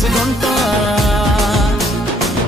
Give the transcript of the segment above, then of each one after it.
চব্বিশ ঘন্টা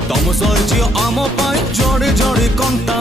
ତମ ସରିଛି ଆମ ପାଇଁ ଜଣେ ଜଣେ କଣ୍ଟା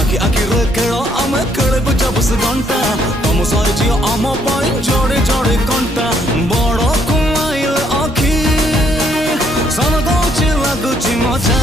ଆଖି ଆଖିରେ ଖେଳ ଆମେ ଖେଳିବୁ ଚବିଶ ଘଣ୍ଟା ତମ ସରିଛି ଆମ ପାଇଁ ଜଣେ ଜଣେ କଣ୍ଟା ବଡ଼ କୁମାଇ ଆଖି ସମଦଉଛି ଲାଗୁଛି ମଜା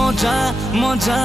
ମଜା ମଜା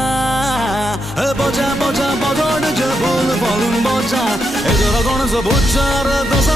ଏ ବଜା ବଜା ବଦଡ଼ ଯେ ଭୁଲ ଭଲୁମ ବଜା ଏ ଜର ଗଣ ସବୁ ଚାର ଦଶ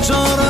Wieczora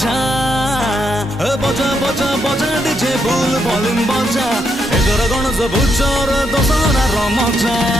ঝঞ্ঝা বজা বজা বজা দিছে ভুল ভলিউম বজা এগর গণ সবুজর দশনার মজা